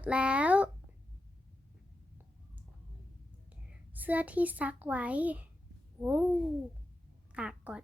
ดแล้ว เสื้อที่ซักไว้โว้ตากก่อน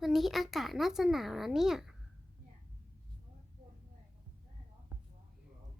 วันนี้อากาศน่าจะหนาวนะเนี่ย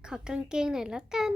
ขอกางเกงหน่อยแล้วกัน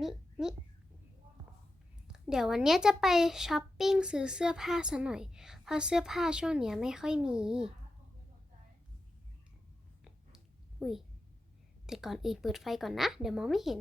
นี่นี่เดี๋ยววันนี้จะไปช้อปปิ้งซื้อเสื้อผ้าซะหน่อย เพราะเสื้อผ้าช่วงเนี้ยไม่ค่อยมี อุ้ยแต่ก่อนอื่นเปิดไฟก่อนนะ เดี๋ยวมองไม่เห็น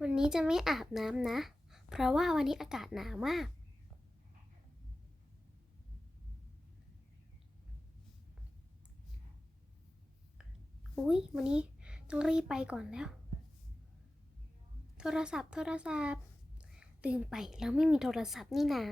วันนี้จะไม่อาบน้ำนะ เพราะว่าวันนี้อากาศหนาวมาก อุ้ยวันนี้ต้องรีบไปก่อนแล้ว โทรศัพท์ โทรศัพท์ ลืมไปแล้วไม่มีโทรศัพท์นี่นา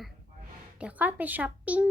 เดี๋ยวค่อยไปช้อปปิ้ง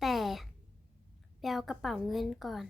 แต่ไปเอากระเป๋าเงินก่อน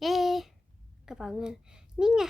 เอ๊กระเป๋าเงิน นี่ไง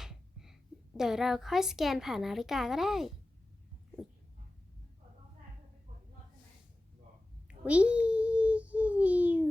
เดี๋ยวเราค่อยสแกนผ่านนาฬิกาก็ได้วิว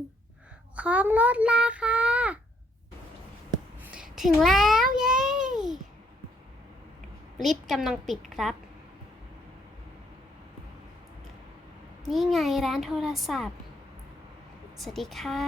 ของลดราคา ถึงแล้ว เย้ ลิฟต์กำลังปิดครับ นี่ไงร้านโทรศัพท์ สวัสดีค่ะ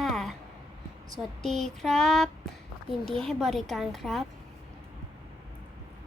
สวัสดีครับ ยินดีให้บริการครับ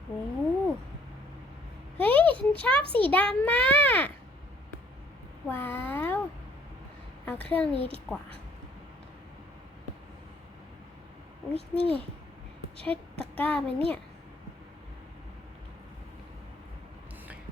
โอ้เฮ้ย ฉันชอบสีดำมาก ว้าว เอาเครื่องนี้ดีกว่า อุ๊ย นี่ไง ใช่ตะกร้าไหมเนี่ย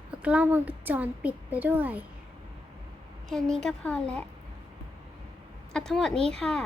เอา กล้องวงจรปิดไปด้วยแค่นี้ก็พอแล้วเอาทั้งหมดนี้ค่ะ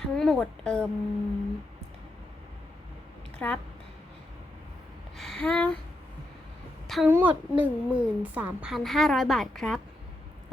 ทั้งหมดเอิมครับห้าทั้งหมด 13,500 บาทครับ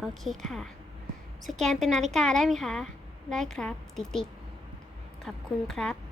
โอเคค่ะ สแกนเป็นนาฬิกาได้ไหมคะ ได้ครับ ติดติดขอบคุณครับ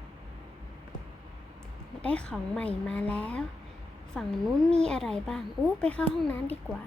ได้ของใหม่มาแล้ว ฝั่งนู้นมีอะไรบ้าง อู้ไปเข้าห้องน้ำดีกว่า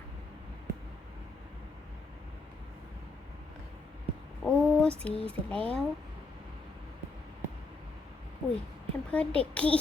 โอ้สีเสร็จแล้ว อุ้ยแพมเพิร์ดเด็กขี้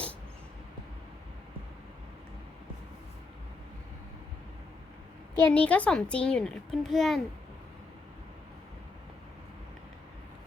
เกมนี้ก็สมจริงอยู่นะเพื่อนๆ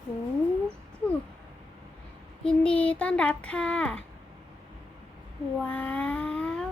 โอ้ยินดีต้อนรับค่ะ ว้าว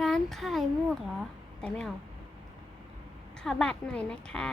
ร้านขายหมวกเหรอ แต่ไม่เอา ขอบัตรหน่อยนะคะ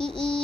อีอี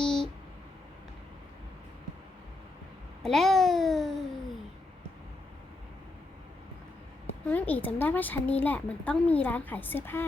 ไปเลยน้องอีจำได้ว่าชั้นนี้แหละ มันต้องมีร้านขายเสื้อผ้า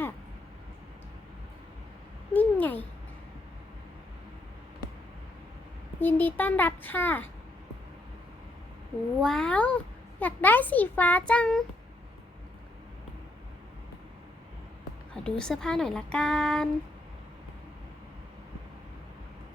นี่ไง ยินดีต้อนรับค่ะ ว้าว อยากได้สีฟ้าจัง ขอดูเสื้อผ้าหน่อยละกัน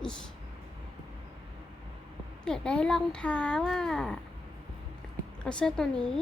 อิอยากได้รองเท้าอะ เอาเสื้อตัวนี้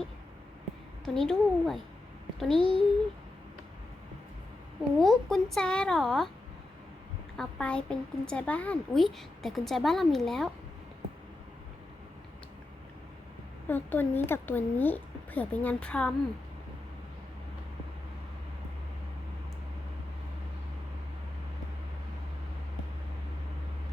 ตัวนี้ด้วย ตัวนี้โอ้กุญแจหรอ เอาไปเป็นกุญแจบ้าน อุ๊ย แต่กุญแจบ้านเรามีแล้ว เอาตัวนี้กับตัวนี้เผื่อเป็นงานพรอม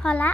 พอละ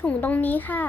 ถุงตรงนี้ค่ะ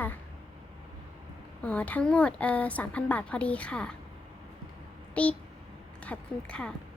อ๋อ ทั้งหมด เออสามพันบาทพอดีค่ะ ติดขอบคุณค่ะ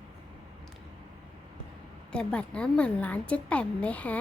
แต่บัตรนั้นเหมือนร้านเจ๊แต้มเลยฮะ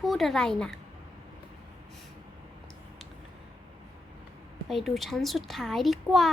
พูดอะไรน่ะ ไปดูชั้นสุดท้ายดีกว่า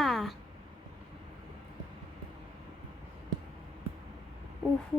โอ้โห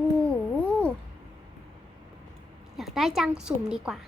อยากได้จังสุ่มดีกว่า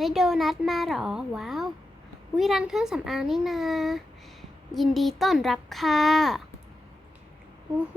ได้โดนัทมาหรอ ว้าววิร้านเครื่องสำอางนี่นา ยินดีต้อนรับค่ะโอ้โห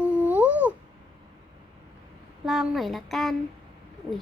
ลองหน่อยละกัน อุ้ย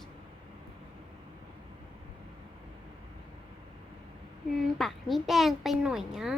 ปากนี่แดงไปหน่อยอะ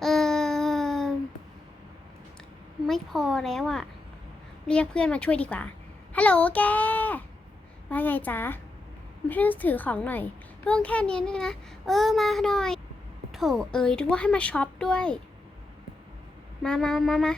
เออ ไม่พอแล้วอะเรียกเพื่อนมาช่วยดีกว่า ฮัลโหลแก ว่าไงจ๊ะ มาช่วยถือของหน่อยเรื่องแค่นี้เนี่ยนะ เออมาหน่อย โถเอ้ยนึกว่าให้มาช็อปด้วย มามามามา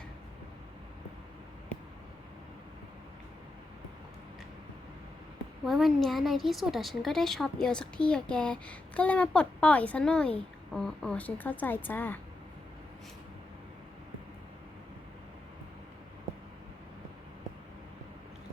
ไว้วันนี้ในที่สุดอะฉันก็ได้ช็อปเยอะสักทีอะแก ก็เลยมาปลดปล่อยซะหน่อย อ๋ออ๋อฉันเข้าใจจ้า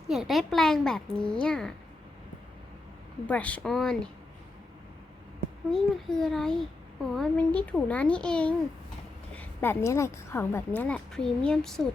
อยากได้แปลงแบบนี้อะ brush on นี่มันคืออะไร อ๋อ มันเป็นที่ถูหน้านี่เอง แบบนี้แหละของแบบนี้แหละพรีเมียมสุด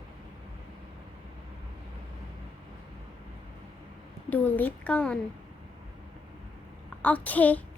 ดูลิปก่อน โอเค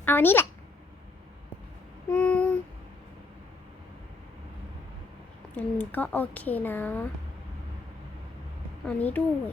เอาอันนี้แหละ อืมอันนี้ก็โอเคนะ อันนี้ด้วย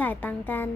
จ่ายตังค์กัน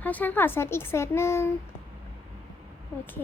ถ้าฉันขอเซตอีกเซตหนึ่งโอเค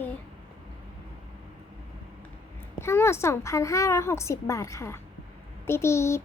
ทั้งหมด 2,560 บาทค่ะ ตีดีด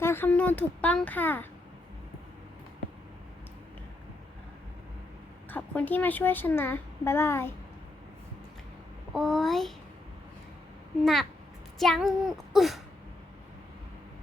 การคำนวณถูกต้องค่ะ อบคุณที่มาช่วยฉันนะ บ๊ายบาย โอ้ยหนักจัง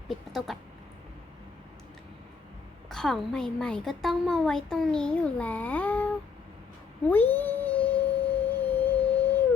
ปิดประตูก่อนของใหม่ๆ ก็ต้องมาไว้ตรงนี้อยู่แล้ววิว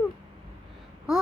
โอ้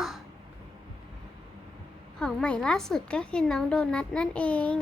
ของใหม่ล่าสุดก็คือน้องโดนัทนั่นเอง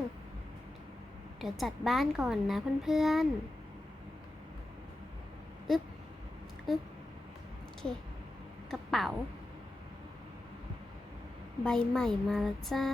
เดี๋ยวจัดบ้านก่อนนะเพื่อนๆ อึ๊บ อึ๊บ โอ เค กระเป๋า ใบใหม่มาแล้วจ้า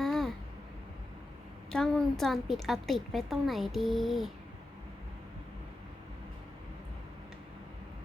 กล้องวงจรปิดเอาติดไว้ตรงไหนดี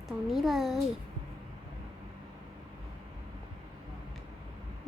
ตรงนี้เลย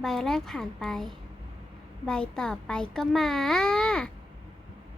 ใบแรกผ่านไป ใบต่อไปก็มา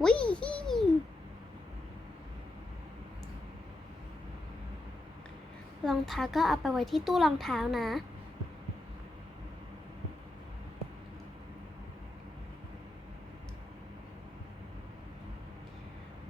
วิฮิ รองเท้าก็เอาไปไว้ที่ตู้รองเท้านะ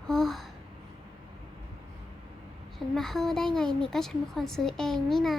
โอ้ฉันมาเฮ่อได้ไงนี่ก็ฉันเป็นคนซื้อเองนี่นา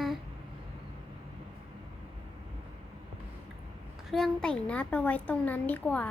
เครื่องแต่งหน้าไปไว้ตรงนั้นดีกว่า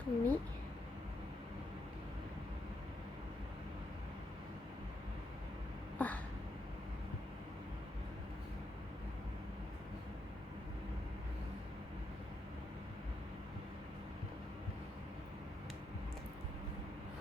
ตรงนี้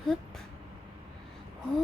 ฮึบโอ้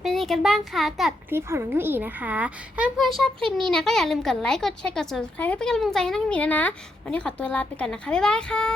เป็นยังไงกันบ้างคะกับคลิปของน้องยูอีนะคะ ถ้าเพื่อนชอบคลิปนี้นะก็อย่าลืมกดไลค์ กดแชร์ กด subscribe เพื่อเป็นกำลังใจให้น้องยูอีนะนะ วันนี้ขอตัวลาไปก่อนนะคะ บ๊ายบายค่ะ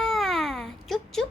จุ๊บจุ๊บ